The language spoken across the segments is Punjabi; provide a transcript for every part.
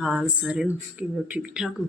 ਹਾਲ ਸਾਰਿਆਂ ਨੂੰ ਕਿਵੇਂ ਠੀਕ ਠਾਕ ਹੋ।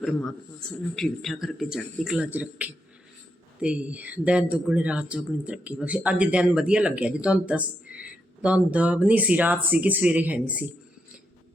ਪਰਮਾਤਮਾ ਨੂੰ ਠੀਕ ਠਾਕ ਕਰਕੇ ਚੜ੍ਹਦੀ ਕਲਾ 'ਚ ਰੱਖੇ। ਤੇ ਦਿਨ ਦੁੱਗਣੀ, ਰਾਤ ਚੌਗਣੀ ਤਰੱਕੀ ਬਖਸ਼ੇ। ਅੱਜ ਦਿਨ ਵਧੀਆ ਲੱਗਿਆ ਜੀ, ਤੁਹਾਨੂੰ ਦੱਸ ਤੁਹਾਨੂੰ ਦਬ ਨਹੀਂ ਸੀ, ਰਾਤ ਸੀ ਕਿ ਸਵੇਰੇ ਹੈ ਨਹੀਂ ਸੀ।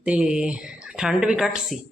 ਤੇ ਠੰਡ ਵੀ ਘੱਟ ਸੀ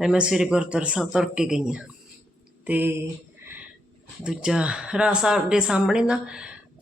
ਐ ਮੈਂ ਸਵੇਰੇ ਗੁਰਦੁਆਰਾ ਸਾਹਿਬ ਤੁਰ ਕੇ ਗਈ ਹਾਂ। ਤੇ ਦੂਜਾ ਰਾਤ ਸਾਡੇ ਸਾਹਮਣੇ ਨਾ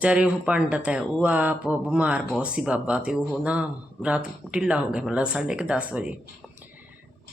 ਚਾਰੇ ਉਹ ਪੰਡਤ ਹੈ, ਉਹ ਆਪ ਬਿਮਾਰ ਬਹੁਤ ਸੀ ਬਾਬਾ, ਤੇ ਉਹ ਨਾ ਰਾਤ ਢਿੱਲਾ ਹੋ ਗਿਆ, ਮਤਲਬ ਸਾਢੇ ਕੁ ਦਸ ਵਜੇ।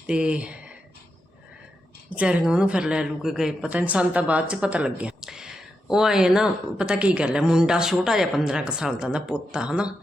ਤੇ ਵਿਚਾਰੇ ਨੂੰ ਉਹਨੂੰ ਫਿਰ ਲੈ ਲੂ ਕੇ ਗਏ। ਪਤਾ ਨਹੀਂ ਸਾਨੂੰ ਤਾਂ ਬਾਅਦ ਚ ਪਤਾ ਲੱਗਿਆ। ਉਹ ਆਏ ਨਾ, ਪਤਾ ਕੀ ਗੱਲ ਹੈ, ਮੁੰਡਾ ਛੋਟਾ ਜਿਹਾ 15 ਕੁ ਸਾਲ ਦਾ ਨਾ ਪੋਤਾ, ਹਨਾ?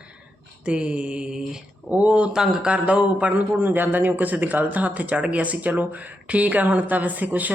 ਤੇ ਉਹ ਤੰਗ ਕਰਦਾ, ਉਹ ਪੜਨ ਪੜਨ ਜਾਂਦਾ ਨਹੀਂ ਉਹ ਕਿਸੇ ਦੇ ਗਲਤ ਹੱਥ ਚੜ ਗਿਆ ਸੀ। ਚਲੋ, ਠੀਕ ਆ ਹੁਣ ਤਾਂ ਵੈਸੇ ਕੁਛ।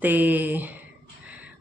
ਤੇ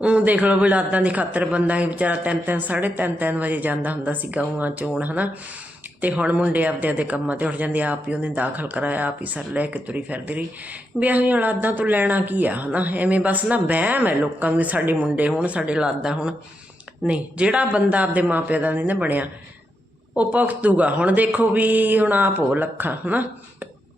ਉਹ ਦੇਖ ਲਓ ਵਿਲਾਦਾਂ ਦੀ ਖਾਤਰ ਬੰਦਾ ਹੀ ਵਿਚਾਰਾ ਤਿੰਨ ਤਿੰਨ ਸਾਢੇ ਤਿੰਨ ਤਿੰਨ ਵਜੇ ਜਾਂਦਾ ਹੁੰਦਾ ਸੀ, ਗਊਆਂ ਚੋਣ, ਹਨਾ? ਤੇ ਹੁਣ ਮੁੰਡੇ ਆਪਦੇ ਆਪਦੇ ਕੰਮਾਂ ਤੇ ਉੱਠ ਜਾਂਦੇ ਆਪ ਹੀ ਉਹਨੇ ਦਾਖਲ ਕਰਾਇਆ, ਆਪ ਹੀ ਸਰ ਲੈ ਕੇ ਤੁਰੀ ਫਿਰਦੀ ਰਹੀ। ਵਿਆਹੀ ਔਲਾਦਾਂ ਤੋਂ ਲੈਣਾ ਕੀ ਆ, ਹਨਾ? ਐਵੇਂ ਬਸ ਨਾ ਵਹਿਮ ਹੈ ਲੋਕਾਂ ਨੂੰ ਸਾਡੇ ਮੁੰਡੇ ਹੋਣ, ਸਾਡੇ ਔਲਾਦਾਂ ਹੋਣ। ਨਹੀਂ, ਜਿਹੜਾ ਬੰਦਾ ਆਪਦੇ ਮਾਪਿਆਂ ਦਾ ਨਹੀਂ ਨਾ ਬਣਿਆ, ਉਹ ਭੁਗਤੂਗਾ। ਹੁਣ ਦੇਖੋ ਵੀ ਹੁਣ ਆਪ ਉਹ ਲੱਖਾਂ, ਹਨਾ?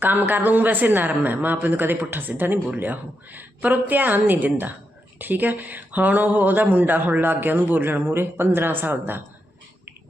ਕੰਮ ਕਰ ਦੂੰ ਵੈਸੇ ਨਰਮ ਹੈ। ਮਾਂ ਪਿਓ ਨੂੰ ਕਦੇ ਪੁੱਠਾ ਸਿੱਧਾ ਨਹੀਂ ਬੋਲਿਆ ਉਹ। ਪਰ ਉਹ ਧਿਆਨ ਨਹੀਂ ਦਿੰਦਾ, ਠੀਕ ਹੈ? ਹੁਣ ਉਹ, ਉਹਦਾ ਮੁੰਡਾ ਹੁਣ ਲੱਗ ਗਿਆ ਉਹਨੂੰ ਬੋਲਣ ਮੂਰੇ 15 ਸਾਲ ਦਾ,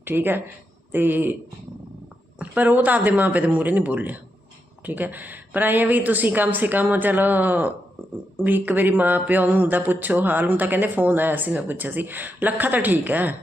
ਠੀਕ ਹੈ? ਤੇ ਪਰ ਉਹ ਤਾਂ ਆਪਦੇ ਮਾਂ ਪਿਓ ਦੇ ਮੂਹਰੇ ਨਹੀਂ ਬੋਲਿਆ, ਠੀਕ ਹੈ? ਪਰ ਆਇਆ ਵੀ ਤੁਸੀਂ ਕਮ ਸੇ ਕਮ ਚਲੋ ਵੀ ਇੱਕ ਵਾਰੀ ਮਾਂ ਪਿਓ ਨੂੰ ਹੁੰਦਾ ਪੁੱਛੋ ਹਾਲ ਨੂੰ ਤਾਂ ਕਹਿੰਦੇ ਫੋਨ ਆਇਆ ਸੀ, ਮੈਂ ਪੁੱਛਿਆ ਸੀ, ਲੱਖਾ ਤਾਂ ਠੀਕ ਹੈ,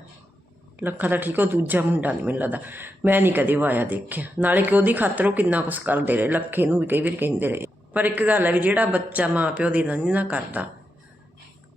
ਲੱਖਾ ਤਾਂ ਠੀਕ ਹੈ, ਉਹ ਦੂਜਾ ਮੁੰਡਾ ਨਹੀਂ ਮੈਨੂੰ ਲੱਗਦਾ, ਮੈਂ ਨਹੀਂ ਕਦੇ ਉਹ ਆਇਆ ਦੇਖਿਆ, ਨਾਲੇ ਕਿ ਉਹਦੀ ਖਾਤਰ ਉਹ ਕਿੰਨਾ ਕੁਛ ਕਰਦੇ ਰਹੇ, ਲੱਖੇ ਨੂੰ ਵੀ ਕਈ ਵਾਰ ਕਹਿੰਦੇ ਰਹੇ। ਪਰ ਇੱਕ ਗੱਲ ਹੈ ਵੀ ਜਿਹੜਾ ਬੱਚਾ ਮਾਂ ਪਿਓ ਦੀ ਨਹੀਂ ਨਾ ਕਰਦਾ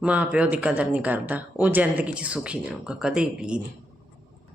ਮਾਂ ਪਿਓ ਦੀ ਕਦਰ ਨਹੀਂ ਕਰਦਾ, ਉਹ ਜ਼ਿੰਦਗੀ 'ਚ ਸੁਖੀ ਨਹੀਂ ਰਹੂਗਾ, ਕਦੇ ਵੀ ਨਹੀਂ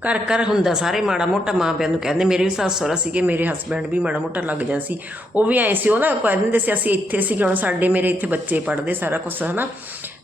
ਘਰ ਘਰ ਹੁੰਦਾ, ਸਾਰੇ ਮਾੜਾ ਮੋਟਾ ਮਾਂ ਪਿਓ ਨੂੰ ਕਹਿੰਦੇ, ਮੇਰੇ ਵੀ ਸੱਸ ਸਹੁਰਾ ਸੀਗੇ, ਮੇਰੇ ਹਸਬੈਂਡ ਵੀ ਮਾੜਾ ਮੋਟਾ ਲੱਗ ਜਾਂ ਸੀ। ਉਹ ਵੀ ਐ ਸੀ, ਉਹ ਨਾ ਕਹਿ ਦਿੰਦੇ ਸੀ, ਅਸੀਂ ਇੱਥੇ ਸੀ ਹੁਣ ਸਾਡੇ ਮੇਰੇ ਇੱਥੇ ਬੱਚੇ ਪੜਦੇ ਸਾਰਾ ਕੁਝ ਹਨਾ?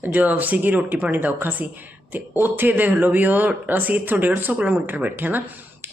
ਜੋ ਸੀਗੀ ਰੋਟੀ ਪਾਣੀ ਦਾ ਔਖਾ ਸੀ। ਤੇ ਉੱਥੇ ਦੇਖ ਲਓ ਵੀ ਉਹ, ਅਸੀਂ ਇੱਥੋਂ 150 ਕਿਲੋਮੀਟਰ ਬੈਠੇ ਨਾ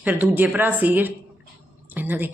ਫਿਰ ਦੂਜੇ ਭਰਾ ਸੀਗੇ ਇਹਨਾਂ ਦੇ।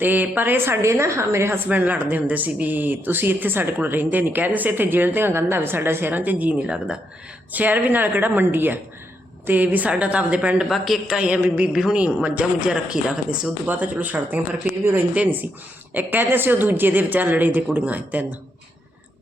ਤੇ ਪਰ ਇਹ ਸਾਡੇ ਨਾ ਮੇਰੇ ਹਸਬੰਡ ਲੜਦੇ ਹੁੰਦੇ ਸੀ ਵੀ ਤੁਸੀਂ ਇੱਥੇ ਸਾਡੇ ਕੋਲ ਰਹਿੰਦੇ ਨਹੀਂ ਕਹਿੰਦੇ ਸੀ ਇੱਥੇ ਜੇਲ੍ਹ ਦੀਆਂ ਗੰਦਾ ਵੀ ਸਾਡਾ ਸ਼ਹਿਰਾਂ 'ਚ ਜੀ ਨਹੀਂ ਲੱਗਦਾ। ਸ਼ਹਿਰ ਵੀ ਨਾਲ ਕਿਹੜਾ ਮੰਡੀ ਆ। ਤੇ ਵੀ ਸਾਡਾ ਤਾਂ ਆਪਦੇ ਪਿੰਡ, ਬਾਕੀ ਇੱਕ ਆਈ ਆ ਵੀ ਬੀਬੀ ਹੁਣੀ ਮੱਝਾਂ ਮੁੱਝਾਂ ਰੱਖੀ ਰੱਖਦੇ ਸੀ ਉਸ ਤੋਂ ਬਾਅਦ ਤਾਂ ਚਲੋ ਛੱਡਦੇ ਪਰ ਫਿਰ ਵੀ ਉਹ ਰਹਿੰਦੇ ਨਹੀਂ ਸੀ। ਇੱਕ ਕਹਿੰਦੇ ਸੀ ਉਹ ਦੂਜੇ ਦੇ ਵਿਚਾਲੜੇ ਦੇ ਕੁੜੀਆਂ ਤਿੰਨ।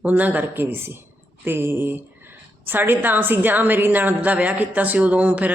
ਉਹਨਾਂ ਕਰਕੇ ਵੀ ਸੀ। ਤੇ ਸਾਡੀ ਤਾਂ ਸੀ ਜਾਂ ਮੇਰੀ ਨਣਦ ਦਾ ਵਿਆਹ ਕੀਤਾ ਸੀ, ਉਦੋਂ ਫਿਰ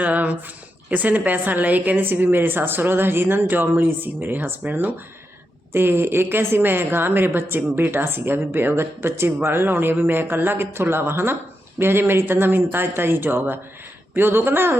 ਕਿਸੇ ਨੇ ਪੈਸਾ ਲਏ ਕਹਿੰਦੇ ਸੀ ਵੀ ਮੇਰੇ ਸੱਸ ਸਹੁਰਾ ਦਾ ਹਜੇ ਇਹਨਾਂ ਨੂੰ ਜੌਬ ਮਿਲੀ ਸੀ ਮੇਰੇ ਹਸਬੰਡ ਨੂੰ। ਤੇ ਇਹ ਕਹਿੰਦੇ ਸੀ ਮੈਂ ਗਾਂ ਮੇਰੇ ਬੱਚੇ, ਬੇਟਾ ਸੀਗਾ ਵੀ ਬੱਚੇ ਵੜ ਲਾਉਣੇ ਆ ਵੀ ਮੈਂ ਇਕੱਲਾ ਕਿੱਥੋਂ ਲਾਵਾਂ, ਹਨਾ? ਵੀ ਹਜੇ ਮੇਰੀ ਤਾਂ ਨਵੀਨਤਾ ਤਾਜੀ ਤਾਜੀ ਜੌਬ ਹੈ ਵੀ ਉਦੋਂ ਕਹਿੰਦਾ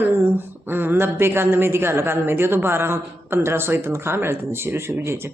90 91 ਦੀ ਗੱਲ 91 ਦੀ, ਉਦੋਂ 12 1500 ਦੀ ਤਨਖਾਹ ਮਿਲਦੀ ਹੁੰਦੀ ਸ਼ੁਰੂ ਸ਼ੁਰੂ ਜੇ ਚ।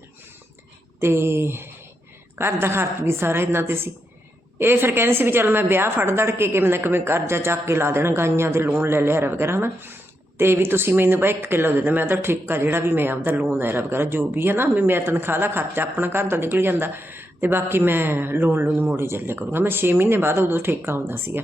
ਤੇ ਘਰ ਦਾ ਖਰਚ ਵੀ ਸਾਰਾ ਇਹਨਾਂ ਤੇ ਸੀ। ਇਹ ਫਿਰ ਕਹਿੰਦੇ ਸੀ ਵੀ ਚਲ ਮੈਂ ਵਿਆਹ ਫੜ ਦੜ ਕੇ ਕਿਵੇਂ ਨਾ ਕਿਵੇਂ ਕਰਜ਼ਾ ਚੱਕ ਕੇ ਲਾ ਦੇਣਾ, ਗਾਈਆਂ ਦੇ ਲੋਨ ਲੈ ਲਿਆ ਵਗੈਰਾ ਹਨਾ। ਤੇ ਵੀ ਤੁਸੀਂ ਮੈਨੂੰ ਬਈ 1 ਕਿਲੋ ਦੇ ਦੇ ਮੈਂ ਤਾਂ ਠੇਕਾ ਜਿਹੜਾ ਵੀ ਮੈਂ ਆਪਦਾ ਲੋਨ ਲੈ ਵਗੈਰਾ ਜੋ ਵੀ ਹੈ ਨਾ, ਵੀ ਮੈਂ ਤਨਖਾਹ ਦਾ ਖਰਚਾ ਆਪਣਾ ਘਰ ਦਾ ਨਿਕਲ ਜਾਂਦਾ। ਤੇ ਬਾਕੀ ਮੈਂ ਲੋਨ ਲੋਨ ਮੋੜੇ ਚੱਲਿਆ ਕਰੂੰਗਾ। ਮੈਂ 6 ਮਹੀਨੇ ਬਾਅਦ ਉਦੋਂ ਠੇਕਾ ਹੁੰਦਾ ਸੀਗਾ।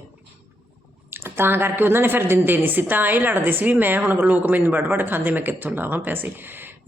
ਤਾਂ ਕਰਕੇ ਉਹਨਾਂ ਨੇ ਫਿਰ ਦਿੰਦੇ ਨਹੀਂ ਸੀ। ਤਾਂ ਇਹ ਲੜਦੇ ਸੀ ਵੀ ਮੈਂ ਹੁਣ ਲੋਕ ਮੈਨੂੰ ਵੜ ਵੜ ਖਾਂਦੇ, ਮੈਂ ਕਿੱਥੋਂ ਲਾਵਾਂ ਪੈਸੇ?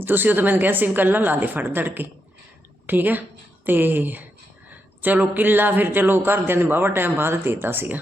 ਤੁਸੀਂ ਉਹ ਤਾਂ ਮੈਨੂੰ ਕਿਹਾ ਸੀ ਵੀ ਕੱਲਾ ਲਾ ਦੇ ਫੜ ਦੜ ਕੇ ਠੀਕ ਹੈ? ਤੇ ਚਲੋ ਕਿੱਲਾ ਫਿਰ ਚਲੋ ਘਰਦਿਆਂ ਨੇ ਬਾਵਾ ਟਾਈਮ ਬਾਅਦ ਦੇਤਾ ਸੀਗਾ।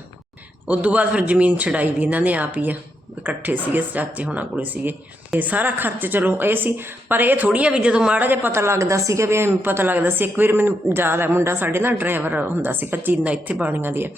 ਉਦੋਂ ਬਾਅਦ ਫਿਰ ਜ਼ਮੀਨ ਛਡਾਈ ਵੀ ਇਹਨਾਂ ਨੇ ਆਪ ਹੀ ਆ। ਇਕੱਠੇ ਸੀਗੇ, ਚਾਚੇ ਹੋਣਾ ਕੋਲੇ ਸੀਗੇ। ਇਹ ਸਾਰਾ ਖਰਚ ਚਲੋ ਇਹ ਸੀ। ਪਰ ਇਹ ਥੋੜੀ ਆ ਵੀ ਜਦੋਂ ਮਾੜਾ ਜਿਹਾ ਪਤਾ ਲੱਗਦਾ ਸੀਗਾ ਵੀ ਪਤਾ ਲੱਗਦਾ ਸੀ। ਇੱਕ ਵਾਰ ਮੈਨੂੰ ਯਾਦ ਆ, ਮੁੰਡਾ ਸਾਡੇ ਨਾਲ ਡਰਾਈਵਰ ਹੁੰਦਾ ਸੀ ਚੀਨਾ ਇੱਥੇ ਬਾਣੀਆਂ ਦੀ ਆ।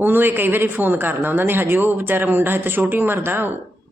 ਉਹਨੂੰ ਇਹ ਕਈ ਵਾਰੀ ਫੋਨ ਕਰਨਾ, ਉਹਨਾਂ ਨੇ ਹਜੇ ਉਹ ਵਿਚਾਰਾ ਮੁੰਡਾ ਹੈ ਤਾਂ ਛੋਟੀ ਉਮਰ ਦਾ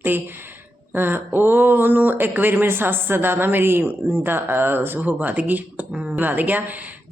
ਤੇ ਉਹ ਉਹਨੂੰ ਇੱਕ ਵਾਰ ਮੇਰੇ ਸੱਸ ਦਾ ਨਾ ਮੇਰੀ ਦਾ ਉਹ ਵੱਧ ਗਈ ਵੱਧ ਗਿਆ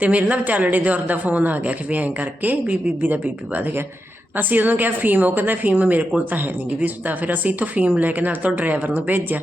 ਤੇ ਮੇਰੇ ਨਾਲ ਵਿਚਾਲੜੇ ਦੌਰ ਦਾ ਫੋਨ ਆ ਗਿਆ ਕਿ ਵੀ ਐਂ ਕਰਕੇ ਵੀ ਬੀਬੀ ਦਾ ਬੀਬੀ ਵੱਧ ਗਿਆ। ਅਸੀਂ ਉਹਨੂੰ ਕਿਹਾ, ਫੀਮ, ਉਹ ਕਹਿੰਦਾ, ਫੀਮ ਮੇਰੇ ਕੋਲ ਤਾਂ ਹੈ ਨਹੀਂ ਗੀ ਵੀ ਤਾਂ। ਫਿਰ ਅਸੀਂ ਇੱਥੋਂ ਫੀਮ ਲੈ ਕੇ ਨਾਲ ਤੋਂ ਡਰਾਈਵਰ ਨੂੰ ਭੇਜਿਆ,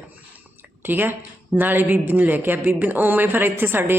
ਠੀਕ ਹੈ? ਨਾਲੇ ਬੀਬੀ ਨੂੰ ਲੈ ਕੇ ਆ। ਬੀਬੀ ਉਵੇਂ ਫਿਰ ਇੱਥੇ ਸਾਡੇ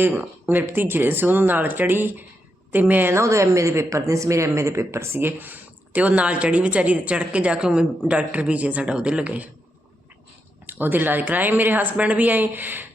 ਮੇਰੇ ਭਤੀਜੇ ਸੀ, ਉਹਨੂੰ ਨਾਲ ਚੜੀ। ਤੇ ਮੈਂ ਨਾ ਉਦੋਂ ਐਮਏ ਦੇ ਪੇਪਰ ਨਹੀਂ ਸੀ, ਮੇਰੇ ਐਮਏ ਦੇ ਪੇਪਰ ਸੀਗੇ। ਤੇ ਉਹ ਨਾਲ ਚੜੀ ਵਿਚਾਰੀ ਚੜ ਕੇ ਜਾ ਕੇ ਡਾਕਟਰ ਵੀ ਜੇ ਸਾਡਾ ਉਹਦੇ ਲਗਾਏ ਉਹਦੇ ਇਲਾਜ ਕਰਾਏ, ਮੇਰੇ ਹਸਬੰਡ ਵੀ ਆਏ।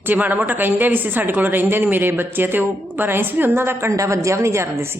ਜੇ ਮਾੜਾ ਮੋਟਾ ਕਹਿੰਦੇ ਵੀ ਸੀ, ਸਾਡੇ ਕੋਲ ਰਹਿੰਦੇ ਨਹੀਂ ਮੇਰੇ ਬੱਚੇ ਤੇ ਉਹ, ਪਰ ਐਂ ਸੀ ਵੀ ਉਹਨਾਂ ਦਾ ਕੰਡਾ ਵੱਜਿਆ ਵੀ ਨਹੀਂ ਜਰਦੇ ਸੀ।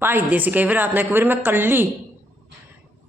ਭੱਜਦੇ ਸੀ ਕਈ ਵਾਰ, ਰਾਤ ਨੂੰ ਇੱਕ ਵਾਰ ਮੈਂ ਕੱਲੀ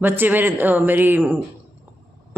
ਬੱਚੇ ਮੇਰੇ ਮੇਰੀ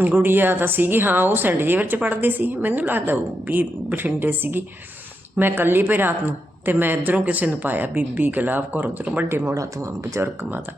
ਗੁੜੀਆ ਤਾਂ ਸੀਗੀ, ਹਾਂ, ਉਹ ਸੈਂਟ ਜੇਵਰ ਚ ਪੜ੍ਹਦੀ ਸੀ। ਮੈਨੂੰ ਲੱਗਦਾ ਉਹ ਵੀ ਬਠਿੰਡੇ ਸੀਗੀ। ਮੈਂ ਕੱਲੀ ਪਈ ਰਾਤ ਨੂੰ। ਤੇ ਮੈਂ ਇਧਰੋਂ ਕਿਸੇ ਨੂੰ ਪਾਇਆ, ਬੀਬੀ ਗੁਲਾਬ ਕੌਰ, ਉਧਰੋਂ ਵੱਡੇ ਮੋੜਾ ਤੋਂ ਆ, ਬਜ਼ੁਰਗ ਮਾਤਾ।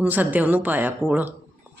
ਉਹਨੂੰ ਸੱਦਿਆ, ਉਹਨੂੰ ਪਾਇਆ ਕੋਲ,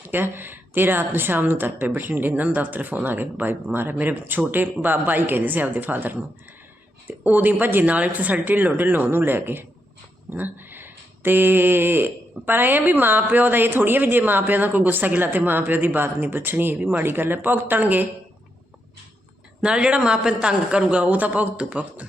ਠੀਕ ਹੈ? ਤੇ ਰਾਤ ਨੂੰ ਸ਼ਾਮ ਨੂੰ ਤਰਪੇ ਬਠਿੰਡੇ ਇਹਨਾਂ ਨੂੰ ਦਫ਼ਤਰ ਫੋਨ ਆ ਗਿਆ, ਬਾਈ ਬਿਮਾਰ ਹੈ ਮੇਰੇ ਛੋਟੇ ਬਾ- ਬਾਈ ਕਹਿੰਦੇ ਸੀ ਆਪਦੇ ਫਾਦਰ ਨੂੰ। ਤੇ ਉਹਦੀ ਭੱਜੀ ਨਾਲ ਇੱਥੇ ਸਾਡੇ ਢਿੱਲੋਂ ਢਿੱਲੋਂ ਉਹਨੂੰ ਲੈ ਕੇ ਨਾ ਤੇ ਪਰ ਇਹ ਵੀ ਮਾਂ ਪਿਓ ਦਾ ਇਹ ਥੋੜੀ ਹੈ ਵੀ ਜੇ ਮਾਂ ਪਿਓ ਦਾ ਕੋਈ ਗੁੱਸਾ ਗਿਲਾ ਤੇ ਮਾਂ ਪਿਓ ਦੀ ਬਾਤ ਨਹੀਂ ਪੁੱਛਣੀ, ਇਹ ਵੀ ਮਾੜੀ ਗੱਲ ਹੈ, ਭੁਗਤਣਗੇ। ਨਾਲ ਜਿਹੜਾ ਮਾਂ ਪਿਓ ਨੂੰ ਤੰਗ ਕਰੂਗਾ, ਉਹ ਤਾਂ ਭੁਗਤੂ ਭੁਗਤੂ।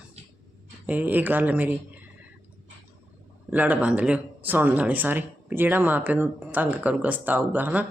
ਇਹ ਇਹ ਗੱਲ ਮੇਰੀ ਲੜ ਬੰਦ ਲਿਓ ਸੁਣਨ ਵਾਲੇ ਸਾਰੇ। ਵੀ ਜਿਹੜਾ ਮਾਂ ਪਿਓ ਨੂੰ ਤੰਗ ਕਰੂਗਾ, ਸਤਾਊਗਾ, ਹਨਾ?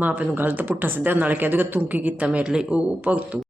ਮਾਂ ਪਿਓ ਨੂੰ ਗਲਤ ਪੁੱਠਾ ਸਿੱਧਾ ਨਾਲ ਕਹਿ ਦੂਗਾ ਤੂੰ ਕੀ ਕੀਤਾ ਮੇਰੇ ਲਈ? ਉਹ ਭੁਗਤੂ।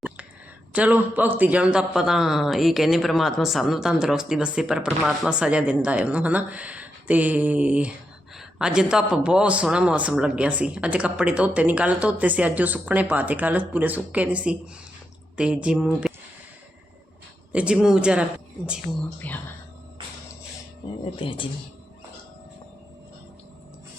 ਚਲੋ, ਭਗਤੀ ਜਾਣ ਦਾ ਆਪਾਂ ਤਾਂ ਇਹ ਕਹਿੰਦੇ ਪ੍ਰਮਾਤਮਾ ਸਭ ਨੂੰ ਤੰਦਰੁਸਤੀ ਬਸੇ ਪਰ ਪ੍ਰਮਾਤਮਾ ਸਜ਼ਾ ਦਿੰਦਾ ਹੈ ਉਹਨੂੰ, ਹਨਾ? ਤੇ ਅੱਜ ਤਾਂ ਆਪਾਂ ਬਹੁਤ ਸੋਹਣਾ ਮੌਸਮ ਲੱਗਿਆ ਸੀ। ਅੱਜ ਕੱਪੜੇ ਧੋਤੇ ਨਹੀਂ ਕੱਲ ਧੋਤੇ ਸੀ, ਅੱਜ ਉਹ ਸੁੱਕਣੇ ਪਾਤੇ ਕੱਲ ਪੂਰੇ ਸੁੱਕੇ ਨਹੀਂ ਸੀ। ਤੇ ਜਿੰਮੂ ਪਿ- ਤੇ ਜਿੰਮੂ ਵਿਚਾਰਾ ਜਿੰਮੂ ਪਿਆ ਇਹ ਪਿਆ ਜਿੰਮੂ।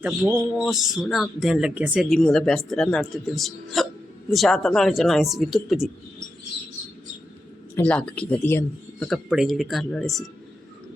ਤਾਂ ਬਹੁਤ ਸੋਹਣਾ ਦਿਨ ਲੱਗਿਆ ਸੀ, ਜਿੰਮੂ ਦਾ ਬੈਸ ਤਰ੍ਹਾਂ ਨਾਲ ਤੇ ਤੇ ਵਿਸ਼ਾਤਾ ਨਾਲ ਚਲਾਈ ਸੀ ਵੀ ਧੁੱਪ ਦੀ। ਲੱਗ ਕੀ ਵਧੀਆ ਨੂੰ ਕੱਪੜੇ ਜਿਹੜੇ ਕਰਨ ਵਾਲੇ ਸੀ।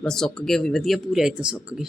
ਬਸ ਸੁੱਕ ਗਏ ਵੀ ਵਧੀਆ ਪੂਰੇ ਆਏ ਤਾਂ ਸੁੱਕ ਗਏ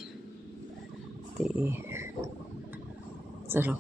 ਤੇ ਚਲੋ,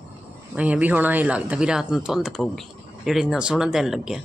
ਐਂ ਵੀ ਹੁਣ ਐਂ ਲੱਗਦਾ ਵੀ ਰਾਤ ਨੂੰ ਧੁੰਦ ਪਊਗੀ, ਜਿਹੜੇ ਇੰਨਾ ਸੋਹਣਾ ਦਿਨ ਲੱਗਿਆ।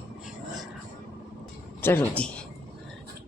ਚਲੋ ਜੀ,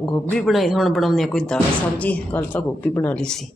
ਗੋਭੀ ਬਣਾਈ, ਹੁਣ ਬਣਾਉਂਦੇ ਆ ਕੋਈ ਦਾਲ ਸਬਜ਼ੀ ਕੱਲ ਤਾਂ ਗੋਭੀ ਬਣਾ ਲਈ ਸੀ।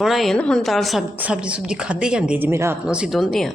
ਹੁਣ ਆਏ ਨਾ, ਹੁਣ ਦਾਲ ਸਬ, ਸਬਜ਼ੀ ਸੁਬਜ਼ੀ ਖਾਧੀ ਜਾਂਦੀ ਜਿਵੇਂ ਰਾਤ ਨੂੰ ਅਸੀਂ ਦੋਨੇ ਆ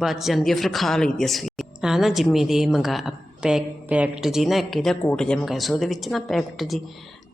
ਬਚ ਜਾਂਦੀ ਆ ਫਿਰ ਖਾ ਲਈਦੀ ਹੈ ਸਵੇਰ। ਆ ਨਾ ਜਿੰਮੇ ਦੇ ਮੰਗਾ, ਪੈਕ, ਪੈਕਟ ਜੀ ਨਾ ਇੱਕ, ਇਹਦਾ ਕੋਟ ਜਿਹਾ ਮੰਗਾਇਆ ਸੀ, ਉਹਦੇ ਵਿੱਚ ਨਾ ਪੈਕਟ ਜੀ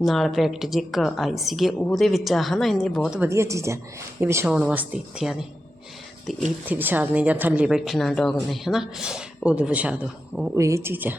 ਨਾਲ ਪੈਕਟ ਜੇ ਇੱਕ ਆਈ ਸੀਗੇ, ਉਹਦੇ ਵਿੱਚ ਆ ਨਾ ਇਹਨੇ ਬਹੁਤ ਵਧੀਆ ਚੀਜ਼ ਆ ਇਹ ਵਿਛਾਉਣ ਵਾਸਤੇ ਇੱਥੇ ਆ ਨੇ। ਤੇ ਇੱਥੇ ਵਿਛਾ ਦਨੇ ਜਾਂ ਥੱਲੇ ਬੈਠਣਾ ਡੌਗ ਨੇ, ਹਨਾ, ਉਹਦੇ ਵਿਛਾ ਦੋ, ਉਹ ਇਹ ਚੀਜ਼ ਆ।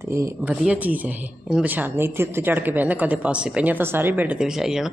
ਤੇ ਵਧੀਆ ਚੀਜ਼ ਹੈ ਇਹ, ਇਹਨੂੰ ਵਿਛਾ ਦਨੇ ਇੱਥੇ ਉੱਤੇ ਚੜ ਕੇ ਬਹਿੰਦਾ, ਕਦੇ ਪਾਸੇ ਪਈਆਂ ਤਾਂ ਸਾਰੇ ਬੈੱਡ ਤੇ ਵਿਛਾਈ ਜਾਣਾ।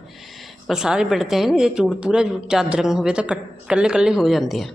ਪਰ ਸਾਰੇ ਬੈੱਡ ਤੇ ਐ ਨਹੀਂ ਜੇ ਚੂੜ ਪੂਰਾ ਚਾਦਰਾਂ ਹੋਵੇ ਤਾਂ ਕੱਲੇ ਕੱਲੇ ਹੋ ਜਾਂਦੇ ਆ।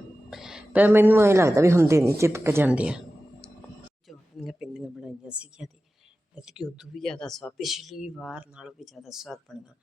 ਪਰ ਮੈਨੂੰ ਐ ਲੱਗਦਾ ਵੀ ਹੁੰਦੇ ਨਹੀਂ ਚਿਪਕ ਜਾਂਦੇ ਆ। ਚੌਂਕੀਆਂ ਪਿੰਨੀਆਂ ਬਣਾਈਆਂ ਸੀਗੀਆਂ ਤੇ। ਐਤਕੀ ਉਦੋਂ ਵੀ ਜ਼ਿਆਦਾ ਸਵਾਦ, ਪਿਛਲੀ ਵਾਰ ਨਾਲੋਂ ਵੀ ਜ਼ਿਆਦਾ ਸਵਾਦ ਬਣਨਾ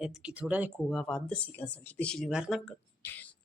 ਐਤਕੀ ਥੋੜਾ ਜਿਹਾ ਖੋਆ ਵੱਧ ਸੀਗਾ ਅਸਲ 'ਚ, ਪਿਛਲੀ ਵਾਰ ਨਾ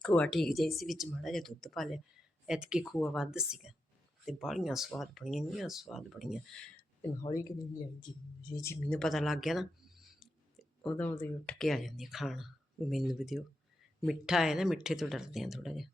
ਖੋਆ ਠੀਕ ਜਿਹਾ ਸੀ, ਵਿੱਚ ਮਾੜਾ ਜਿਹਾ ਦੁੱਧ ਪਾ ਲਿਆ। ਐਤਕੀ ਖੋਆ ਵੱਧ ਸੀਗਾ ਤੇ ਬਾਹਲੀਆਂ ਸਵਾਦ ਬਣੀਆਂ, ਇੰਨੀਆਂ ਸਵਾਦ ਬਣੀਆਂ। ਤੇ ਹੌਲੀ ਕਿਨੇ ਨਹੀਂ ਆਈ ਜੀ ਜੀ, ਮੈਨੂੰ ਪਤਾ ਲੱਗ ਗਿਆ ਨਾ ਤੇ ਉਹਦਾ ਉਹਦੇ ਉੱਠ ਕੇ ਆ ਜਾਂਦੀ ਖਾਣ, ਵੀ ਮੈਨੂੰ ਵੀ ਦਿਓ। ਮਿੱਠਾ ਹੈ ਨਾ, ਮਿੱਠੇ ਤੋਂ ਡਰਦੇ ਆ ਥੋੜਾ ਜਿਹਾ।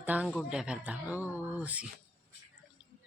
ਤਾਂ ਗੁੱਡਿਆ ਫਿਰਦਾ ਉਹ ਸੀ।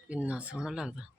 ਕਿੰਨਾ ਸੋਹਣਾ ਲੱਗਦਾ।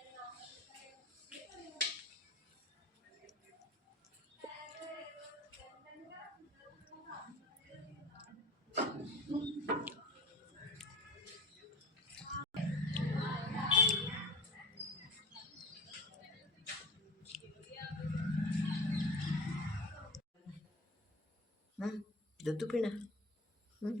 ਦੁੱਧ ਪੀਣਾ ਹਮ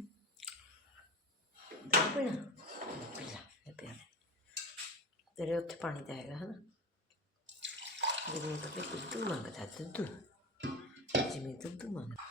ਦੁੱਧ ਪੀਣਾ ਪੀ ਲੈ ਪਿਆ ਤੇਰੇ ਉੱਥੇ ਪਾਣੀ ਤਾਂ ਹੈਗਾ ਹਨਾ ਜਿਵੇਂ ਤਾਂ ਤੇ ਦੁੱਧ ਮੰਗਦਾ ਦੁੱਧ ਜਿਵੇਂ ਦੁੱਧ ਮੰਗਦਾ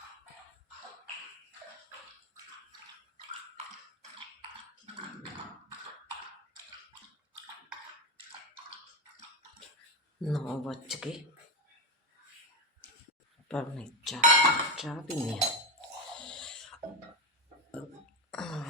ਨੌ ਵੱਜ ਕੇ ਪਰ ਨਹੀਂ ਚਾਹ ਚਾਹ ਪੀਣੀ ਆ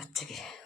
ਵੱਜ ਗਏ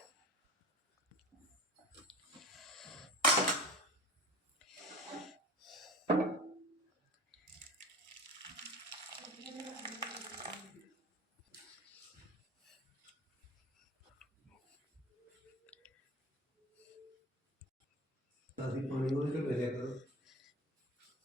ਅਸੀਂ ਪਾਣੀ ਉਹਦੇ ਤੇ ਭੇਜਿਆ ਕਰੋ।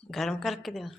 ਗਰਮ ਕਰਕੇ ਦੇਵਾਂ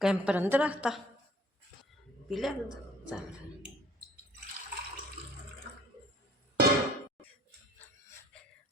ਕੈਂਪਰ ਅੰਦਰ ਰੱਖਤਾ। ਪੀ ਲਿਆ ਦੁੱਧ ਚੱਲ।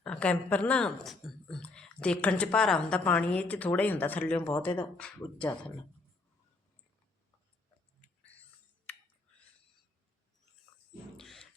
ਆ ਕੈਂਪਰ ਨਾ ਦੇਖਣ ਚ ਭਾਰਾ ਹੁੰਦਾ ਪਾਣੀ ਇਹ ਚ ਥੋੜਾ ਹੀ ਹੁੰਦਾ ਥੱਲੇੋਂ ਬਹੁਤ ਇਹਦਾ ਉੱਚਾ ਥੱਲੇ।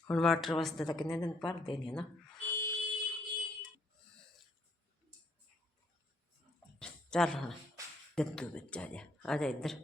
ਹੁਣ ਵਾਟਰ ਵਾਸਤੇ ਤਾਂ ਕਿੰਨੇ ਦਿਨ ਭਰਦੇ ਨੇ ਨਾ। ਚੱਲ ਹੁਣ ਦਿੱਤੂ ਵਿੱਚ ਆ ਜਾ ਆ ਜਾ ਇੱਧਰ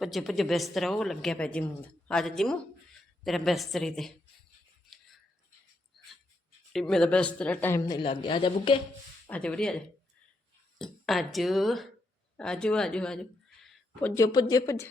ਭੱਜੇ ਭੱਜੇ ਬਿਸਤਰਾ ਉਹ ਲੱਗਿਆ ਪਿਆ ਜਿੰਮੂ ਦਾ ਆ ਜਾ ਜਿੰਮੂ ਤੇਰਾ ਬਿਸਤਰੇ ਤੇ ਇਹ ਮੇਰਾ ਬਿਸਤਰਾ ਟਾਈਮ ਨਹੀਂ ਲੱਗ ਗਿਆ ਆ ਜਾ ਬੁੱਗੇ ਆ ਜਾ ਵੀਰੇ ਆ ਜਾ ਆਜੋ ਆਜੋ ਆਜੋ ਆਜੋ ਭੱਜੋ ਭੱਜੇ ਭੱਜ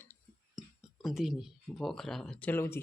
ਹੁੰਦੀ ਨਹੀਂ ਬਹੁਤ ਖਰਾਬ ਹੈ ਚਲੋ ਜੀ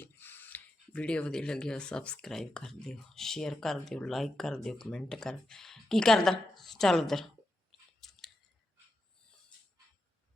ਵੀਡੀਓ ਵਧੀਆ ਲੱਗਿਆ ਸਬਸਕ੍ਰਾਈਬ ਕਰ ਦਿਓ ਸ਼ੇਅਰ ਕਰ ਦਿਓ ਲਾਈਕ ਕਰ ਦਿਓ ਕਮੈਂਟ ਕਰ ਕੀ ਕਰਦਾ ਚੱਲ ਉਧਰ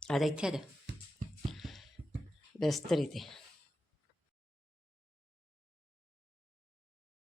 ਆ ਜਾ ਇੱਥੇ ਆ ਜਾ ਬਿਸਤਰੀ ਤੇ